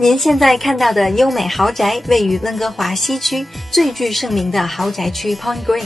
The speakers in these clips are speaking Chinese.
您现在看到的优美豪宅位于温哥华西区最具盛名的豪宅区 Point Green。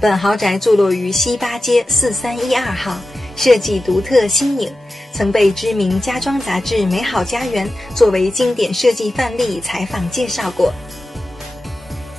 本豪宅坐落于西八街四三一二号，设计独特新颖，曾被知名家装杂志《美好家园》作为经典设计范例采访介绍过。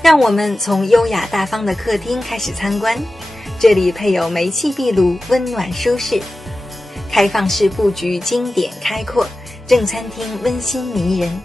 让我们从优雅大方的客厅开始参观，这里配有煤气壁炉，温暖舒适。开放式布局经典开阔。正餐厅温馨迷人，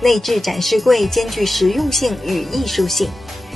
内置展示柜兼具实用性与艺术性。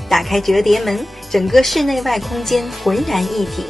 打开折叠门，整个室内外空间浑然一体。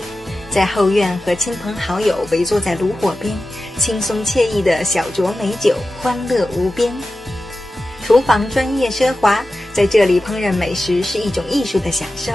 在后院和亲朋好友围坐在炉火边，轻松惬意的小酌美酒，欢乐无边。厨房专业奢华，在这里烹饪美食是一种艺术的享受。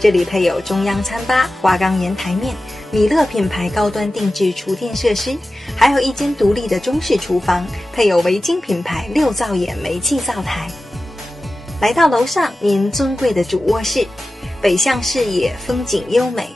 这里配有中央餐吧、花岗岩台面。米勒品牌高端定制厨电设施，还有一间独立的中式厨房，配有维京品牌六灶眼煤气灶台。来到楼上，您尊贵的主卧室，北向视野，风景优美。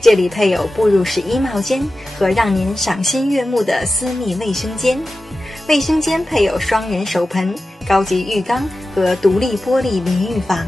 这里配有步入式衣帽间和让您赏心悦目的私密卫生间。卫生间配有双人手盆、高级浴缸和独立玻璃淋浴房。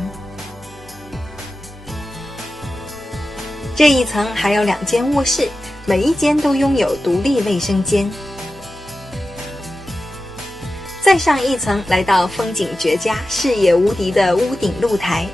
这一层还有两间卧室，每一间都拥有独立卫生间。再上一层，来到风景绝佳、视野无敌的屋顶露台，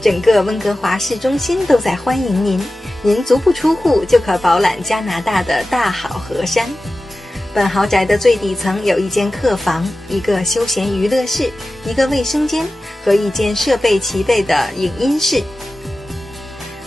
整个温哥华市中心都在欢迎您。您足不出户就可饱览加拿大的大好河山。本豪宅的最底层有一间客房、一个休闲娱乐室、一个卫生间和一间设备齐备的影音室。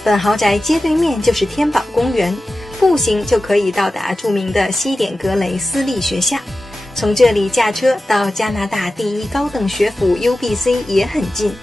本豪宅街对面就是天宝公园，步行就可以到达著名的西点格雷私立学校。从这里驾车到加拿大第一高等学府 UBC 也很近。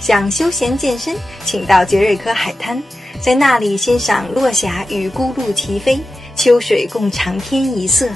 想休闲健身，请到杰瑞科海滩，在那里欣赏落霞与孤鹭齐飞，秋水共长天一色。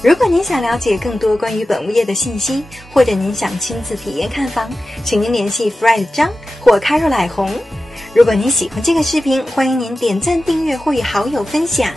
如果您想了解更多关于本物业的信息，或者您想亲自体验看房，请您联系 Fred 张。或 Caroline 红，如果您喜欢这个视频，欢迎您点赞、订阅或与好友分享。